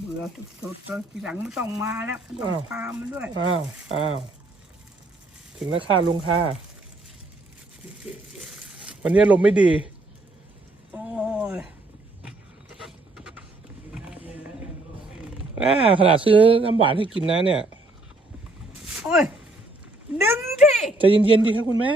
เบื่อสุดๆเลยทีหลังไม่ต้องมาแล้วไม่ต้องอ้าว พามันด้วย อ้าว อ้าว ถึงแล้วค่ะลุงค่ะ วันนี้ลมณ์ไม่ดี โอ้ยอ่าขนาดซื้อน้ำหวานให้กินนะเนี่ย โอ้ยดึงที่ใจะเย็นๆดีครับคุณแม่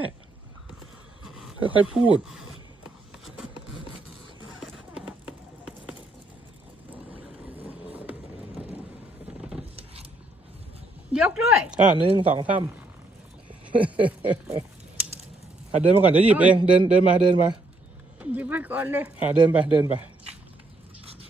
ค่อยๆพูด ยกด้วย อ่าหนึ่งสองสามอะเดินมาก่อนเดี๋ยวหยิบเองเดินเดินมาเดินมาหยิบไปก่อนเลย อ่าเดินไปเดินไป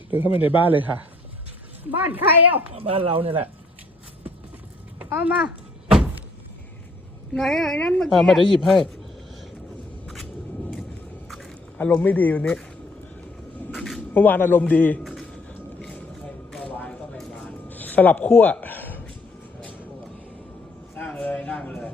เดินเข้าไปในบ้านเลยค่ะ บ้านใครเอาบ้านเราเนี่ยแหละเอามาไหนไอ้นั่นเมื่ออ่ามาเดี๋ยวกี้หยิบให้ อารมณ์ไม่ดีวันนี้เมื่อวานอารมณ์ดี สลับขั้ว นั่งเลยนั่งเลย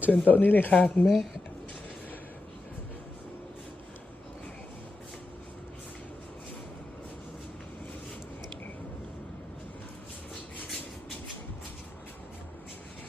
เชิญโต๊ะนี้เลยค่ะคุณแม่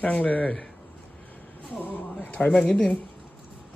นั่งเลย ถอยมาอีกนิดนึง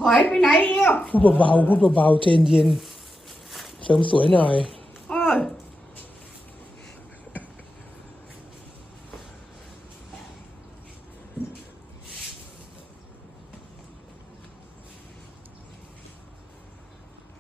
ถอยไปไหนเอียวพูดเบาๆพูดเบาๆเจนเย็น เสริมสวยหน่อย โอ้ย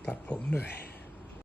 ตัดผมด้วย